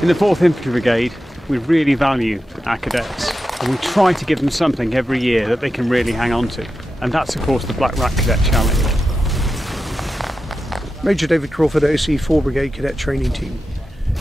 In the 4th Infantry Brigade, we really value our cadets and we try to give them something every year that they can really hang on to. And that's, of course, the Black Rat Cadet Challenge. Major David Crawford, OC 4 Brigade Cadet Training Team.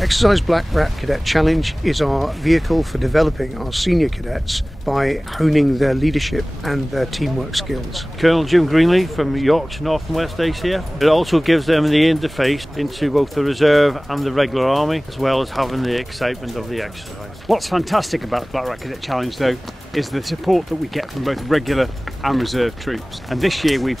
Exercise Black Rat Cadet Challenge is our vehicle for developing our senior cadets by honing their leadership and their teamwork skills. Colonel Jim Greenley from Yorkshire North and West ACF. It also gives them the interface into both the reserve and the regular army, as well as having the excitement of the exercise. What's fantastic about Black Rat Cadet Challenge, though, is the support that we get from both regular and reserve troops. And this year we've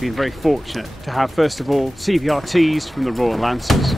been very fortunate to have, first of all, CVRTs from the Royal Lancers,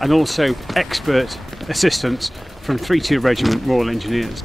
and also expert assistance from 3-2 Regiment Royal Engineers.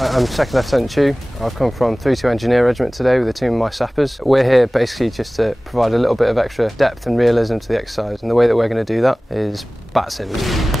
I'm Second Lieutenant Chew. I've come from 3-2 Engineer Regiment today with a team of my sappers. We're here basically just to provide a little bit of extra depth and realism to the exercise and the way that we're going to do that is bat sims.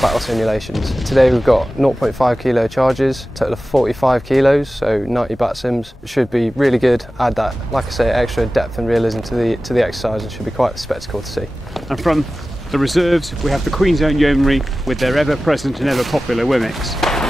Battle simulations. Today we've got 0.5 kilo charges, total of 45 kilos, so 90 bat sims. Should be really good, add that, like I say, extra depth and realism to the, to the exercise and should be quite a spectacle to see. And from the reserves, we have the Queen's Own Yeomanry with their ever-present and ever-popular WMIK.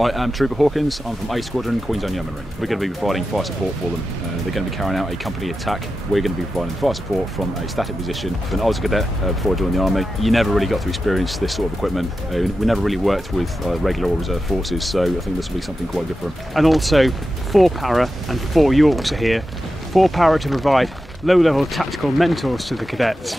I am Trooper Hawkins, I'm from A Squadron, Queen's Own Yeomanry. We're going to be providing fire support for them. Uh, they're going to be carrying out a company attack. We're going to be providing fire support from a static position. When I was a cadet uh, before I joined the army, you never really got to experience this sort of equipment. Uh, we never really worked with uh, regular or reserve forces, so I think this will be something quite good for them. And also, four para and four Yorks are here. Four para to provide low-level tactical mentors to the cadets.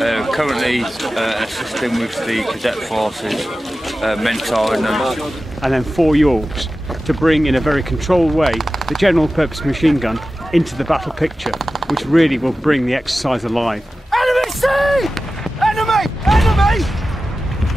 Uh, currently uh, assisting with the cadet forces, uh, mentoring them. And then four Yorks to bring in a very controlled way the general purpose machine gun into the battle picture, which really will bring the exercise alive. Enemy C! Enemy! Enemy!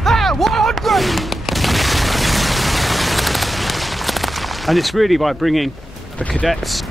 There, 100! And it's really by bringing the cadets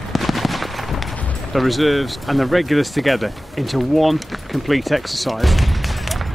the reserves and the regulars together into one complete exercise.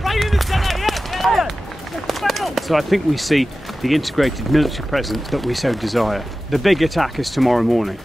Right in the centre, yeah, yeah. So I think we see the integrated military presence that we so desire. The big attack is tomorrow morning.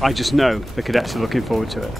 I just know the cadets are looking forward to it.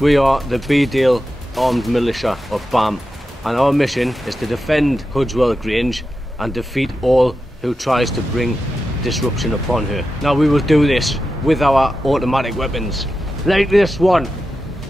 We are the B-Deal Armed Militia of BAM and our mission is to defend Hudswell Grange and defeat all who tries to bring disruption upon her. Now we will do this with our automatic weapons, like this one,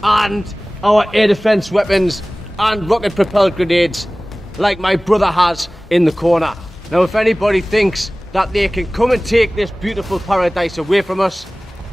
and our air defence weapons and rocket propelled grenades, like my brother has in the corner. Now if anybody thinks that they can come and take this beautiful paradise away from us,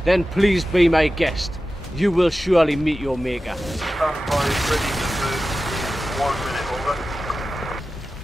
then please be my guest. You will surely meet your maker.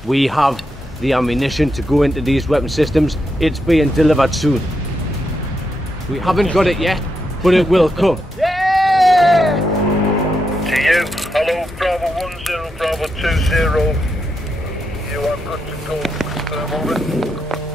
We have the ammunition to go into these weapon systems. It's being delivered soon. We haven't got it yet, but it will come. Yeah! To you, hello, Bravo 10, Bravo 20. You are good to go. Over.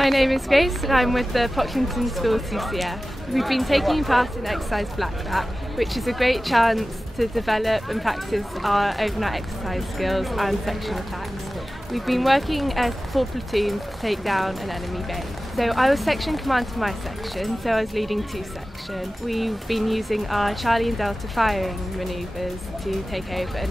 My name is Grace and I'm with the Pocklington School CCF. We've been taking part in Exercise Black Rat, which is a great chance to develop and practice our overnight exercise skills and section attacks. We've been working as four platoons to take down an enemy base. So I was section command for my section, so I was leading two sections. We've been using our Charlie and Delta firing manoeuvres to take over an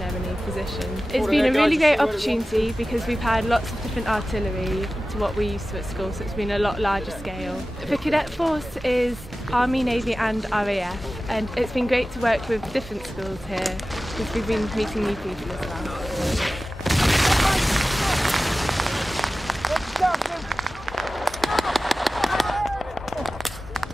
enemy position. It's been a really great opportunity because we've had lots of different artillery to what we used to at school, so it's been a lot larger scale. The Cadet Force is Army, Navy and RAF and it's been great to work with different schools here because we've been meeting new people as well.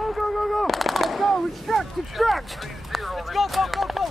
Go, go, go, go! Let's go! Extract, extract! Let's go, go, go, go!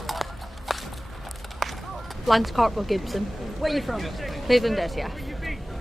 Lance Corporal Gibson. Where are you from? Cleveland ACF.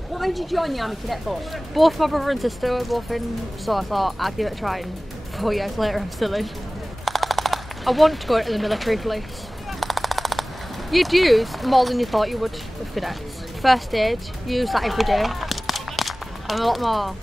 Why did you join the Army Cadet Force? Both my brother and sister were both in, so I thought I'd give it a try and four years later I'm still in. I want to go into the military police. You'd use more than you thought you would with cadets. First aid, use that every day. I'm a lot more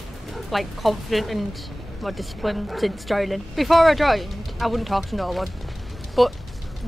like confident and more disciplined since joining. Before I joined, I wouldn't talk to no one. But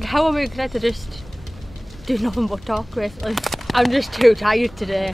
how am I cadet to just do nothing but talk basically? I'm just too tired today.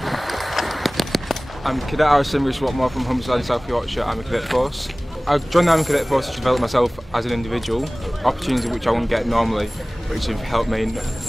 I'm Cadet Harrison Rees Watmore from Humberside, South Yorkshire. I'm a cadet force. I joined the Army Cadet Force to develop myself as an individual, opportunities which I wouldn't get normally, which have helped me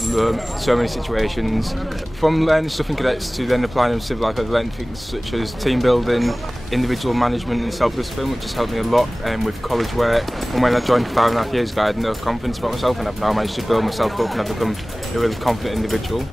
learn so many situations. From learning stuff in cadets to then applying them in civil life, I've learned things such as team building, individual management and self-discipline, which has helped me a lot um, with college work. And when I joined five and a half years ago, I had no confidence about myself and I've now managed to build myself up and I've become a really confident individual.